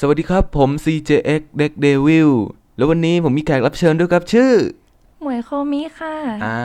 สวัสดีครับผม CJX เด็กเดวิลแล้ววันนี้ผมมีแขกรับเชิญด้วยครับชื่อ หมวยโคมิค่ะ อ่า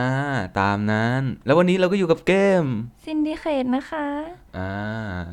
ตามนั้น แล้ววันนี้เราก็อยู่กับเกมซินดิเคตนะคะ อ่า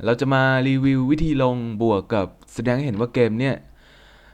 เราจะมารีวิววิธีลงบวกกับแสดงให้เห็นว่าเกมเนี่ย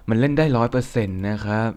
มันเล่นได้ร้อยเปอร์เซ็นต์นะครับ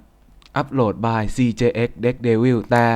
อัปโหลด by CJX Deck Devil แต่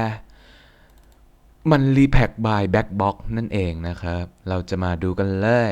มันรีแพ็ก by Backbox นั่นเองนะครับ เราจะมาดูกันเลย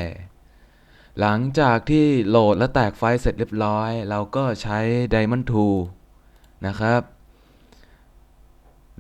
หลังจากที่โหลดและแตกไฟล์เสร็จเรียบร้อย เราก็ใช้ Diamond 2นะครับ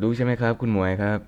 รู้ใช่ไหมครับ คุณหมวยครับ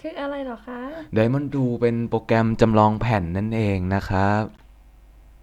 คืออะไรเหรอคะ Diamond 2เป็นโปรแกรมจำลองแผ่นนั่นเองนะครับ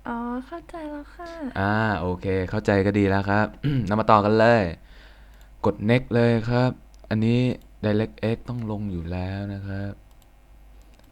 อ๋อ เข้าใจแล้วค่ะ อ่า โอเค เข้าใจก็ดีแล้วครับเรามาต่อกันเลย กด next เลยครับ อันนี้ DirectX ต้องลงอยู่แล้วนะครับ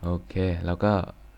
โอเค แล้วก็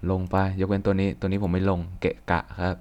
ลงไป ยกเว้นตัวนี้ ตัวนี้ผมไม่ลง เกะกะครับ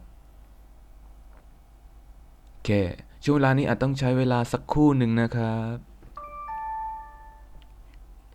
โอเค ช่วงเวลานี้อาจต้องใช้เวลาสักครู่หนึ่งนะครับ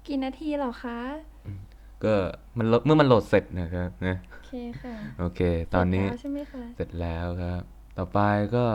กี่นาทีเหรอคะ ก็มันโหลดเมื่อมันโหลดเสร็จนะครับนะโอเคค่ะ โอเค ตอนนี้ เสร็จแล้วใช่ไหมคะ เสร็จแล้วครับ ต่อไปก็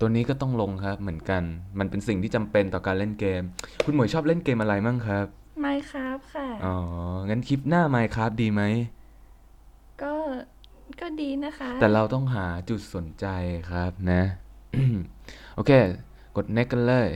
ตัวนี้ก็ต้องลงครับเหมือนกัน มันเป็นสิ่งที่จำเป็นต่อการเล่นเกม คุณหมวยชอบเล่นเกมอะไรมั่งครับ ไม่ครับค่ะ อ๋อ งั้นคลิปหน้า Minecraft ดีไหม ก็ก็ดีนะคะ แต่เราต้องหาจุดสนใจครับนะ โอเค กด next กันเลย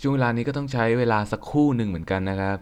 ช่วงเวลานี้ก็ต้องใช้เวลาสักครู่หนึ่งเหมือนกันนะครับ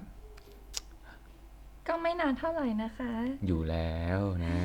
ก็ไม่นานเท่าไหร่นะคะ อยู่แล้วนะ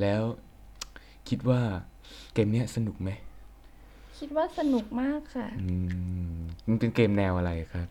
แล้วคิดว่าเกมเนี้ยสนุกไหม คิดว่าสนุกมากค่ะ อืมมันเป็นเกมแนวอะไรครับ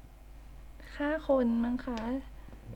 ฆ่าคนมั้งคะ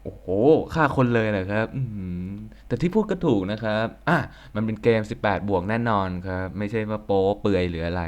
โอ้โหฆ่าคนเลยเหรอครับอืมแต่ที่พูดก็ถูกนะครับ อะ มันเป็นเกม 18 บวกแน่นอนครับ ไม่ใช่ว่าโป๊เปื่อยหรืออะไร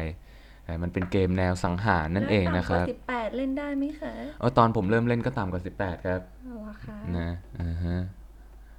แต่มันเป็นเกมแนวสังหารนั่นเองนะครับ สิบแปดเล่นได้ไหมคะเออตอนผมเริ่มเล่นก็ต่ำกว่า 18 ครับ เอาเหรอคะนะอ่าฮะ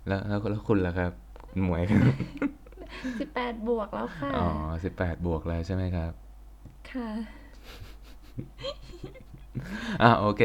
แล้วแล้วแล้วคุณล่ะครับคุณหมวยครับ สิบแปดบวกแล้วค่ะ อ๋อ18 บวกแล้วใช่ไหมครับ ค่ะ อะโอเค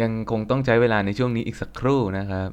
ยังคงต้องใช้เวลาในช่วงนี้อีกสักครู่นะครับ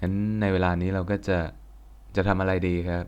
งั้นในเวลานี้เราก็จะจะทำอะไรดีครับ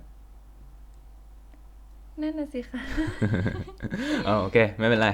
นั่นน่ะสิคะอ๋อโอเค ไม่เป็นไร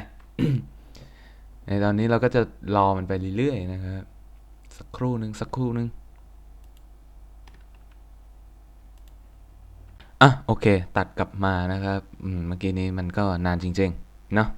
ในตอนนี้เราก็จะรอมันไปเรื่อยๆนะครับ สักครู่หนึ่งสักครู่หนึ่งอะโอเค ตัดกลับมานะครับอืมเมื่อกี้นี้มันก็นานจริง ๆ เนาะ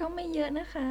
ก็ไม่เยอะนะคะ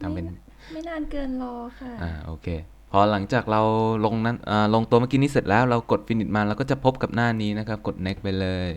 ทำเป็นไม่นานเกินรอค่ะ อ่าโอเค พอหลังจากเราลงนั้นอ่าลงตัวเมื่อกี้นี้เสร็จแล้วเรากด finish มาเราก็จะพบกับหน้านี้นะครับ กด next ไปเลย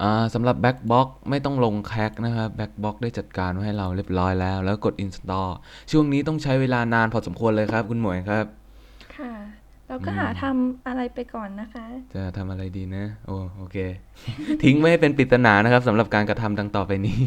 อ่าสำหรับ backbox ไม่ต้องลงแคคนะครับ backbox ได้จัดการไว้ให้เราเรียบร้อยแล้ว แล้วกด install ช่วงนี้ต้องใช้เวลานานพอสมควรเลยครับ คุณหมวยครับ ค่ะ เราก็หาทำอะไรไปก่อนนะคะ จะทำอะไรดีนะ โอ้โอเค ทิ้งไว้ให้เป็นปริศนานะครับสำหรับการกระทำดังต่อไปนี้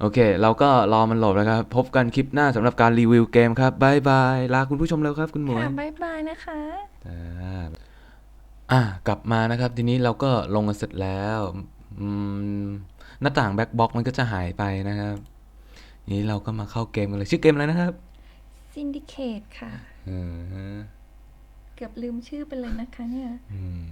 โอเค เราก็รอมันโหลดแล้วครับ พบกันคลิปหน้าสำหรับการรีวิวเกมครับบายบาย ลาคุณผู้ชมแล้วครับคุณหมวยค่ะบ๊ายบายนะคะจ้าอะกลับมานะครับ ทีนี้เราก็ลงกันเสร็จแล้วอืมหน้าต่างแบ็คบ็อกมันก็จะหายไปนะครับทีนี้เราก็มาเข้าเกมกันเลย ชื่อเกมอะไรนะครับ Syndicate ค่ะ อืมเกือบลืมชื่อไปเลยนะคะเนี่ย อืม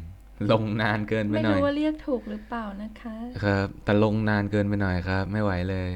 ลงนานเกินไปไม่หน่อยรู้ว่าเรียกถูกหรือเปล่านะคะ ครับ แต่ลงนานเกินไปหน่อยครับ ไม่ไหวเลย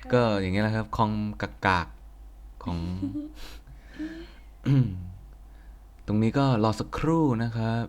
ค่ะก็อย่างเงี้ยแหละครับคองกากากๆของ ตรงนี้ก็รอสักครู่นะครับ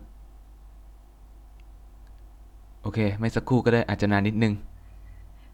โอเค ไม่สักครู่ก็ได้อาจจะนานนิดนึง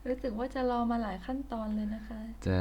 รู้สึกว่าจะรอมาหลายขั้นตอนเลยนะคะ จะ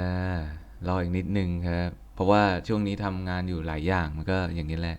รออีกนิดนึงครับ เพราะว่าช่วงนี้ทำงานอยู่หลายอย่างมันก็อย่างนี้แหละ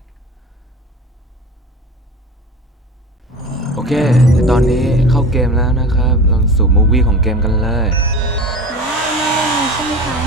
โอ เคในตอนนี้เข้าเกมแล้วนะครับ เราสู่มูวี่ของเกมกันเลยใช่ไหมคะ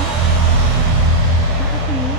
แล้วก็ทีนี้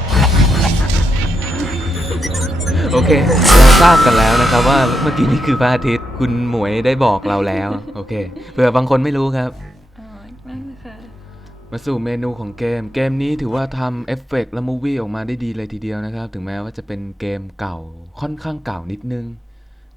โอเค เราทราบกันแล้วนะครับว่าเมื่อกี้นี่คือพระอาทิตย์ คุณหมวยได้บอกเราแล้ว โอเค เผื่อบางคนไม่รู้ครับ อ๋อนั่นนะคะมาสู่เมนูของเกม เกมนี้ถือว่าทำเอฟเฟกต์และมูวี่ออกมาได้ดีเลยทีเดียวนะครับ ถึงแม้ว่าจะเป็นเกมเก่าค่อนข้างเก่านิดนึง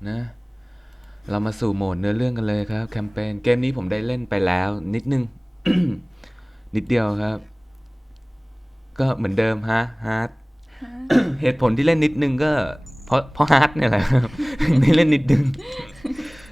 นะ เรามาสู่โหมดเนื้อเรื่องกันเลยครับแคมเปญเกมนี้ผมได้เล่นไปแล้วนิดนึง นิดเดียวครับ ก็เหมือนเดิมฮะฮาร์ดฮฮะเหตุผลที่เล่นนิดนึงก็ เพราะเพราะฮาร์ดเนี่ยแหละครับนี่เล่นนิดนึง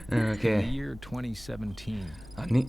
เออโอเค The year 2017. ตอนนี้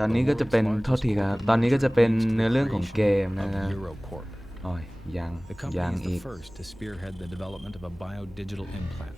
ตอนนี้ก็จะเป็นโทษทีครับ ตอนนี้ก็จะเป็นเนื้อเรื่องของเกมนะครับ Of Eurocorp. โอ้ยยัง The ยั company ง is อี the ก first to spearhead the development of a biodigital implant,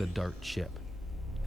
the DART chip.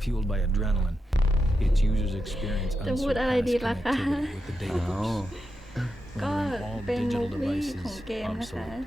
Fueled by adrenaline, its users experience จะพูดอะไรดีล่ะ unsurpassed คะ connectivity with the อ้าว database, ก็ rendering all เป็นมู digital วี่ของ devices เกมนะคะ obsolete.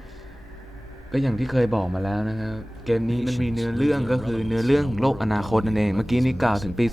ก็อย่างที่เคยบอกมาแล้วนะครับเกมนี้มันมีเนื้อเรื่องก็คือเนื้อเรื่องของโลกอนาคตนั่นเองเมื่อกี้นี้กล่าวถึงปี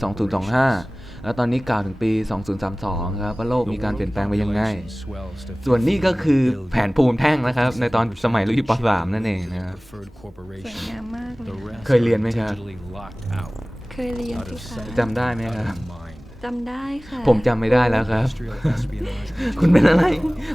2025 แล้วตอนนี้กล่าวถึงปี 2032 ครับว่าโลก The มีการ world เปลี่ยนแปลงไปยังไง population swells to ส่วนนี้ก็คือ50แผนภูมิแท่งนะครับ ในตอนสมัยลูกอยู่ป percent 3นั่นเองนะครับ preferred สวย corporation. งามมากเล The ย rest เคยเรียนไหมครับ are digitally locked out, เคยเรียน out สิ of คะ sight, จำได้ไหมครับ out of mind. จำได้ค่ะ ผมจำไม่ได้แล้วครับ Industrial espionage คุณเป็นอะไร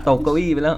ตกเก้าอี้ไปแล้ว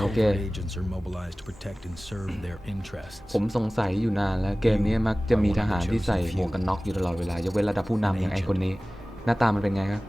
โอเค Covert agents are mobilized to protect and serve their interests. ผมสงสัยอยู่นานแล้ว เกมนี้มักจะมีทหารที่ใส่หมวกกันน็อกอยู่ตลอดเวลายกเว้นระดับผู้นำอย่างไอคนนี้ หน้าตามันเป็นไงครับ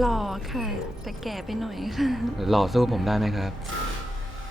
หล่อค่ะ แต่แก่ไปหน่อยค่ะ หล่อสู้ผมได้ไหมครับ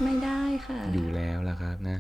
ไม่ได้ค่ะ อยู่แล้วละครับนะ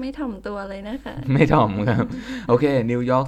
ไม่ถ่อมตัวเลยนะคะ ไม่ถ่อมครับ โอเค นิวยอร์ก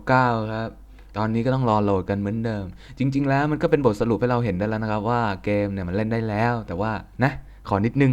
2069 ครับ ตอนนี้ก็ต้องรอโหลดกันเหมือนเดิม จริง ๆ แล้วมันก็เป็นบทสรุปให้เราเห็นได้แล้วนะครับ ว่าเกมเนี่ยมันเล่นได้แล้ว แต่ว่านะ ขอนิดนึง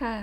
ค่ะ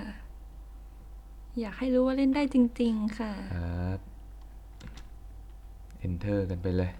อยากให้รู้ว่าเล่นได้จริง ๆ ค่ะครับ enter กันไปเลย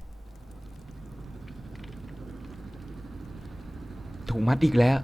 ถูกมัดอีกแล้ว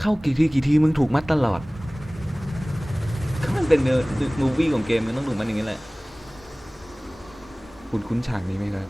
เข้ากี่ทีกี่ทีมึงถูกมัดตลอด ก็มันเป็นเนื้อมูวี่ของเกมมันต้องถูกมัดอย่างนี้แหละ คุณคุ้นฉากนี้ไหมครับ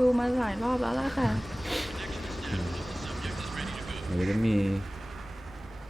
ดูมาหลายรอบแล้วล่ะค่ะเดี๋ยวจะมี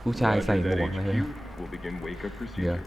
ผู้ชายใส่หมวกนะครับ We'll begin wake-up เดี๋ยว procedure.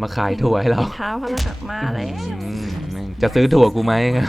มาขายถั่วให้เราเท้าพระกลับมาแล้วอืมแม่งจะซื้อถั่วกูไหมครับ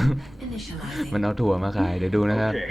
มันเอาถั่วมาขายเดี๋ยวดูนะครับ Okay.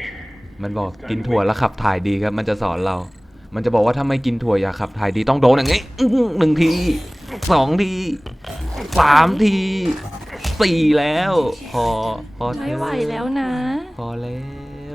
มันบอกกินถั่วแล้วขับถ่ายดีครับ มันจะสอนเรา มันจะบอกว่าถ้าไม่กินถั่วอย่าขับถ่ายดีต้องโดนอย่างงี้อื้อหือหนึ่งทีสองทีสามทีสี่แล้วพอพอเถอะไม่ไหวแล้วนะ พอแล้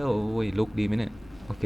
วโอ้ยลุกดีไหมเนี่ยโอเค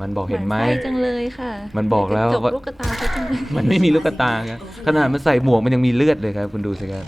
มันบอกเห็นไหมไส้จังเลยค่ะ มันบอกแล้วจบว่าลูกกระตาเขาจังเลยมันไม่มีลูกกระตาครับขนาดมันใส่หมวกมันยังมีเลือดเลยครับ คุณดูสิครับ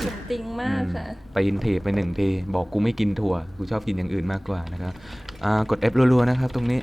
เจ็บจริงมากค่ะไปอินเทไปหนึ่งทีบอกกูไม่กินถั่วกูชอบกินอย่างอื่นมากกว่านะครับอ่ากด F รัวๆนะครับตรงนี้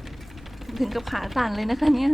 ถึงกับขาสั่นเลยนะคะเนี่ย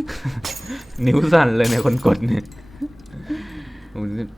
นิ้วสั่นเลยเนี่ยคนกดเนี่ย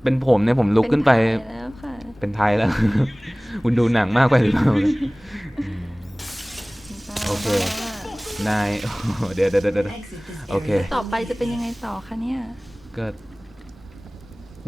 เป็นผมเนี่ยผมลุกขึ้นไป เป็นถ่ายแล้วค่ะเป็นไทยแล้ว คุณดูหนังมากไปหรือเปล่า โอเค นายโอ้โหเดี๋ยวเดี๋ยวเดี๋ยวเดี๋ยว โอเค ต่อไปจะเป็นยังไงต่อคะเนี่ย ก็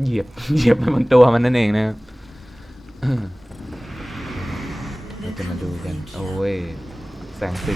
เหยียบ เหยียบไปบนตัวมันนั่นเองนะครับเราจะมาดูกัน โอ้ย แสงสี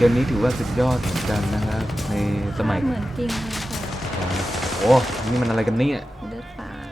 เกมนี้ถือว่าสุดยอดเหมือนกันนะครับในสมัยภาพเหมือนจริงเลยค่ะโอ้นี่มันอะไรกันเนี่ยเลือดปาด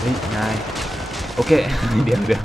เฮ้ยนายโอเคเดี๋ยวเดี๋ยว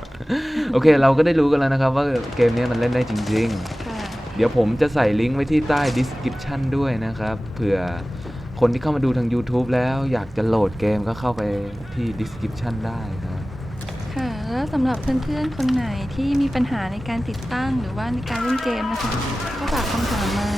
โอเค เราก็ได้รู้กันแล้วนะครับว่าเกมนี้มันเล่นได้จริงค่ะๆเดี๋ยวผมจะใส่ลิงก์ไว้ที่ใต้ description ด้วยนะครับเผื่อคนที่เข้ามาดูทาง YouTube แล้วอยากจะโหลดเกมก็เข้าไปที่ description ได้นะครับค่ะแล้ว สำหรับเพื่อนๆ คนไหนที่มีปัญหาในการติดตั้งหรือว่าในการเล่นเกมนะคะ ก็ฝากคำถามมา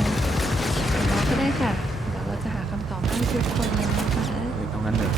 เราก็ได้ค่ะเดี๋ยวเราจะหาคำตอบให้ทุกคนเลยนะคะเฮ้ยเอางั้นเลย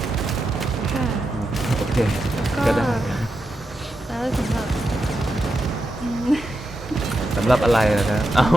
ค่ะโอเคก็ก็ได้แล้วสำหรับอืมสำหรับอะไรนะครับเอ้า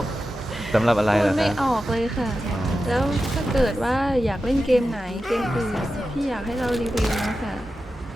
สำหรับอะไรพูดล่ะคไม่รับออกเลยค่ะอ๋อแล้วถ้าเกิดว่าอยากเล่นเกมไหนเกมอื่นที่อยากให้เรารีวิวนะคะ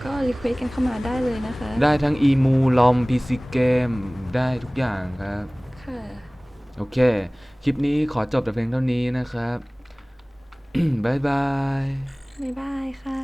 ก็รีเควสกันเข้ามาได้เลยนะคะ ได้ทั้ง emu ลอม PC เกมได้ทุกอย่างครับ ค่ะ โอเค คลิปนี้ขอจบแต่เพียงเท่านี้นะครับ บ๊ายบาย บ๊ายบายค่ะ